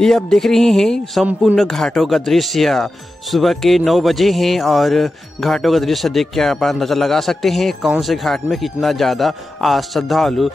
ये आप देख रही हैं संपूर्ण घाटों का दृश्य। सुबह के नौ बजे हैं और घाटों का दृश्य देख के आप अंदाज़ा लगा सकते हैं कौन से घाट में कितना ज़्यादा आज श्रद्धालु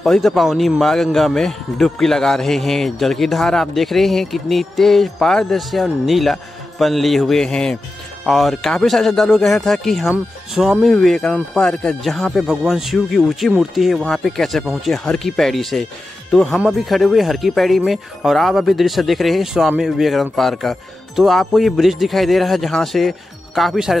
पवित्र पावनी माँ गंगा में डुबकी लगा रहे हैं। जल की धार आप देख रहे हैं, कितनी तेज, पारदर्शी और नीला पन लिए हुए हैं। और काफ़ी सारे श्रद्धालु का कहना था कि हम स्वामी विवेकानंद पार्क, जहाँ पे भगवान शिव की ऊँची मूर्ति है, वहाँ पे कैसे पहुँचे? हर की पैड़ी से। तो हम अभी खड़े हुए हर की पैड़ी में और आप अभी दृश्य देख रहे हैं स्वामी विवेकानंद पार्क का। तो आपको ये ब्रिज दिखाई दे रहा है जहाँ से काफ़ी सारे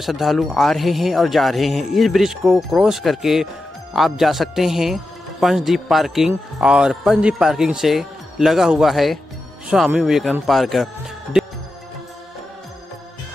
श्रद्धालु आ रहे हैं और जा रहे हैं। इस ब्रिज को क्रॉस करके आप जा सकते हैं पंचदीप पार्किंग और पंचदीप पार्किंग से लगा हुआ है स्वामी विवेकानंद पार्क।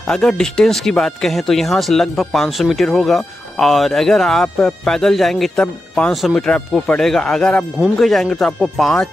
अगर डिस्टेंस की बात कहें तो यहाँ से लगभग 500 मीटर होगा और अगर आप पैदल जाएँगे, तब 500 मीटर आपको पड़ेगा। अगर आप घूम के जाएँगे तो आपको पाँच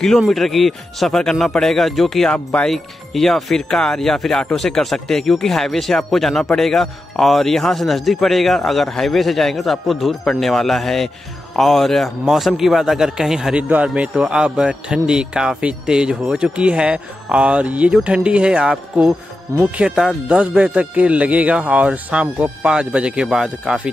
किलोमीटर की सफ़र करना पड़ेगा, जो कि आप बाइक या फिर कार या फिर ऑटो से कर सकते हैं, क्योंकि हाईवे से आपको जाना पड़ेगा और यहाँ से नज़दीक पड़ेगा। अगर हाईवे से जाएँगे तो आपको दूर पड़ने वाला है। और मौसम की बात अगर कहीं हरिद्वार में तो अब ठंडी काफ़ी तेज़ हो चुकी है। और ये जो ठंडी है, आपको मुख्यतः 10 बजे तक के लगेगा और शाम को 5 बजे के बाद काफ़ी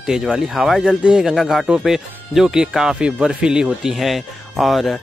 तेज़ वाली हवाएँ चलती हैं गंगा घाटों पे जो कि काफ़ी बर्फीली होती हैं। और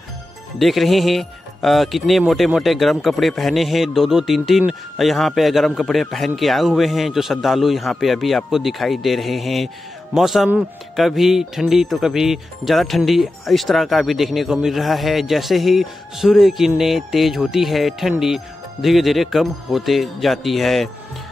देख रहे हैं आ, कितने मोटे मोटे गर्म कपड़े पहने हैं। दो दो तीन तीन यहाँ पे गर्म कपड़े पहन के आए हुए हैं जो श्रद्धालु यहाँ पे अभी आपको दिखाई दे रहे हैं। मौसम कभी ठंडी तो कभी ज़्यादा ठंडी इस तरह का भी देखने को मिल रहा है। जैसे ही सूर्य किरणें तेज होती है ठंडी धीरे धीरे कम होते जाती है।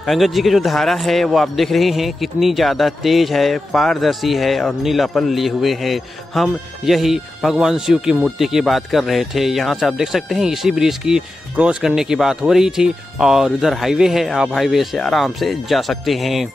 गंगा जी की जो धारा है, वो आप देख रहे हैं कितनी ज़्यादा तेज है, पारदर्शी है और नीलापन लिए हुए हैं। हम यही भगवान शिव की मूर्ति की बात कर रहे थे। यहाँ से आप देख सकते हैं, इसी ब्रिज की क्रॉस करने की बात हो रही थी और उधर हाईवे है। आप हाईवे से आराम से जा सकते हैं।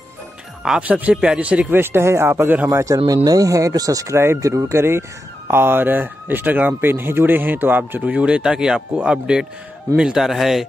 आप सबसे प्यारी से रिक्वेस्ट है, आप अगर हमारे चैनल में नए हैं तो सब्सक्राइब ज़रूर करें और इंस्टाग्राम पे नहीं जुड़े हैं तो आप ज़रूर जुड़े ताकि आपको अपडेट मिलता रहे।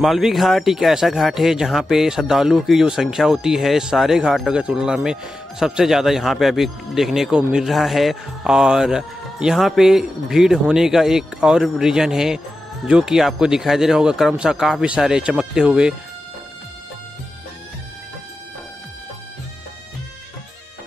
मालवी घाट एक ऐसा घाट है जहाँ पे श्रद्धालुओं की जो संख्या होती है, सारे घाटों की तुलना में सबसे ज़्यादा यहाँ पे अभी देखने को मिल रहा है। और यहाँ पे भीड़ होने का एक और रीज़न है, जो कि आपको दिखाई दे रहा होगा, क्रमशः काफ़ी सारे चमकते हुए।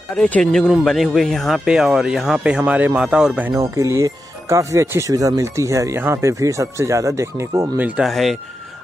सारे चेंजिंग रूम बने हुए हैं यहाँ पे, और यहाँ पे हमारे माता और बहनों के लिए काफ़ी अच्छी सुविधा मिलती है। यहाँ पे भीड़ सबसे ज़्यादा देखने को मिलता है।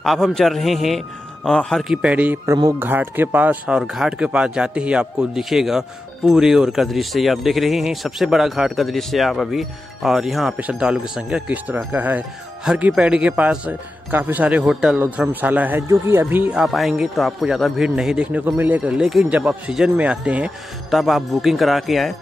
अब हम चल रहे हैं हर की पैड़ी प्रमुख घाट के पास और घाट के पास जाते ही आपको दिखेगा पूरी ओर का दृश्य। आप देख रहे हैं, सबसे बड़ा घाट का दृश्य आप अभी और यहाँ पे श्रद्धालु की संख्या किस तरह का है। हर की पैड़ी के पास काफ़ी सारे होटल और धर्मशाला है, जो कि अभी आप आएँगे तो आपको ज़्यादा भीड़ नहीं देखने को मिलेगा। लेकिन जब आप सीज़न में आते हैं, तब आप बुकिंग करा के आए।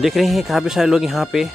देख रहे हैं, काफ़ी सारे लोग यहाँ पे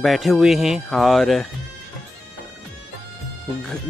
बैठे हुए हैं और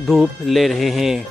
धूप ले रहे हैं।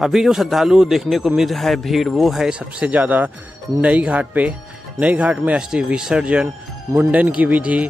अभी जो श्रद्धालु देखने को मिल रहा है भीड़, वो है सबसे ज़्यादा नई घाट पे। नई घाट में अस्थि विसर्जन, मुंडन की विधि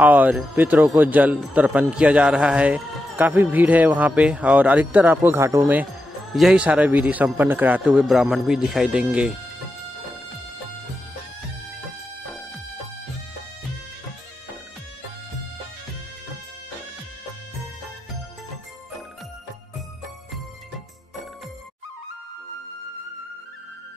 और पितरों को जल तर्पण किया जा रहा है। काफ़ी भीड़ है वहाँ पे और अधिकतर आपको घाटों में यही सारा विधि संपन्न कराते हुए ब्राह्मण भी दिखाई देंगे।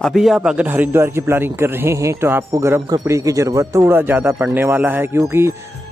अभी आप अगर हरिद्वार की प्लानिंग कर रहे हैं तो आपको गर्म कपड़े की ज़रूरत थोड़ा ज़्यादा पड़ने वाला है, क्योंकि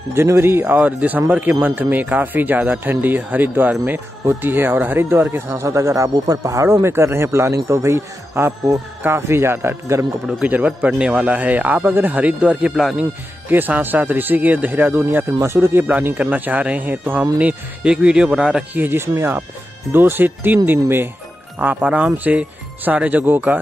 जनवरी और दिसंबर के मंथ में काफ़ी ज़्यादा ठंडी हरिद्वार में होती है। और हरिद्वार के साथ साथ अगर आप ऊपर पहाड़ों में कर रहे हैं प्लानिंग तो भाई आपको काफ़ी ज़्यादा गर्म कपड़ों की ज़रूरत पड़ने वाला है। आप अगर हरिद्वार की प्लानिंग के साथ साथ ऋषिकेश, देहरादून या फिर मसूर की प्लानिंग करना चाह रहे हैं तो हमने एक वीडियो बना रखी है, जिसमें आप दो से तीन दिन में आप आराम से सारे जगहों का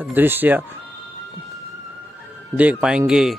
दृश्य देख पाएँगे।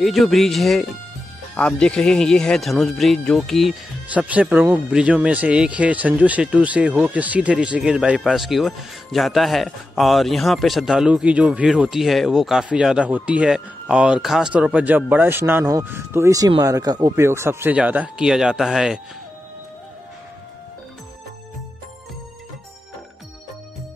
ये जो ब्रिज है आप देख रहे हैं, ये है धनुष ब्रिज, जो कि सबसे प्रमुख ब्रिजों में से एक है। संजू सेतु से होकर सीधे ऋषिकेश बाईपास की ओर जाता है और यहाँ पे श्रद्धालुओं की जो भीड़ होती है, वो काफ़ी ज़्यादा होती है। और ख़ास तौर पर जब बड़ा स्नान हो तो इसी मार्ग का उपयोग सबसे ज़्यादा किया जाता है।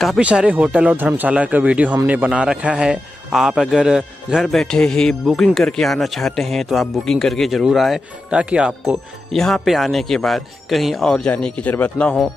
काफ़ी सारे होटल और धर्मशाला का वीडियो हमने बना रखा है। आप अगर घर बैठे ही बुकिंग करके आना चाहते हैं तो आप बुकिंग करके ज़रूर आएँ, ताकि आपको यहाँ पे आने के बाद कहीं और जाने की ज़रूरत ना हो।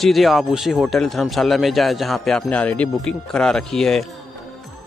सीधे आप उसी होटल, धर्मशाला में जाए, जहाँ पे आपने ऑलरेडी बुकिंग करा रखी है।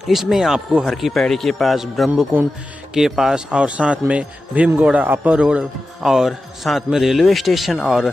इसमें आपको हर की पैड़ी के पास, ब्रह्मकुंड के पास, और साथ में भीमगोड़ा अपर रोड, और साथ में रेलवे स्टेशन और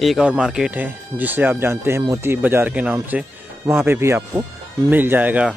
एक और मार्केट है, जिसे आप जानते हैं मोती बाज़ार के नाम से। वहाँ पे भी आपको मिल जाएगा।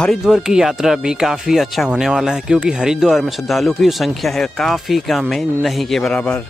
हरिद्वार की यात्रा भी काफ़ी अच्छा होने वाला है, क्योंकि हरिद्वार में श्रद्धालुओं की संख्या है काफ़ी कम है, नहीं के बराबर।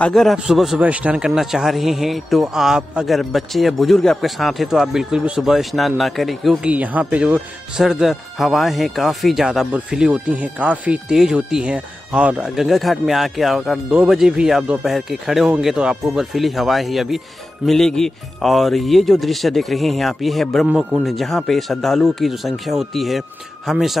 अगर आप सुबह सुबह स्नान करना चाह रहे हैं तो आप अगर बच्चे या बुज़ुर्ग आपके साथ हैं तो आप बिल्कुल भी सुबह स्नान ना करें, क्योंकि यहाँ पे जो सर्द हवाएँ हैं, काफ़ी ज़्यादा बर्फीली होती हैं, काफ़ी तेज़ होती हैं, और गंगा घाट में आके अगर दो बजे भी आप दोपहर के खड़े होंगे तो आपको बर्फीली हवाएँ ही अभी मिलेगी। और ये जो दृश्य देख रहे हैं आप, ये है ब्रह्म कुंड जहाँ पे श्रद्धालुओं की जो संख्या होती है, हमेशा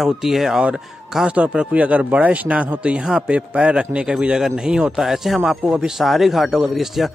होती है। और ख़ास तौर पर कोई अगर बड़ा स्नान हो तो यहाँ पे पैर रखने का भी जगह नहीं होता। ऐसे हम आपको अभी सारे घाटों का दृश्य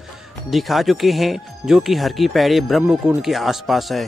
दिखा चुके हैं, जो कि हर की पैड़ी ब्रह्म कुंड के आसपास है।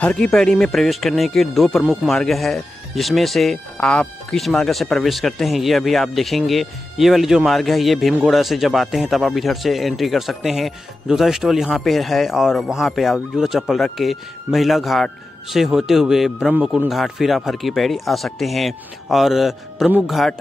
हर की पैड़ी में प्रवेश करने के दो प्रमुख मार्ग है। जिसमें से आप किस मार्ग से प्रवेश करते हैं, ये अभी आप देखेंगे। ये वाली जो मार्ग है, ये भीमगोड़ा से जब आते हैं, तब आप इधर से एंट्री कर सकते हैं। जूता स्टॉल यहाँ पे है और वहाँ पे आप जूता चप्पल रख के महिला घाट से होते हुए ब्रह्मकुंड घाट फिर आप हर की पैड़ी आ सकते हैं। और प्रमुख घाट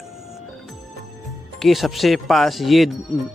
के सबसे पास ये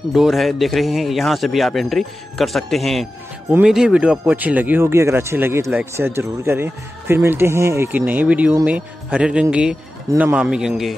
डोर है, देख रहे हैं, यहाँ से भी आप एंट्री कर सकते हैं। उम्मीद है वीडियो आपको अच्छी लगी होगी। अगर अच्छी लगी तो लाइक शेयर ज़रूर करें। फिर मिलते हैं एक नई वीडियो में। हरे गंगे, नमामि गंगे।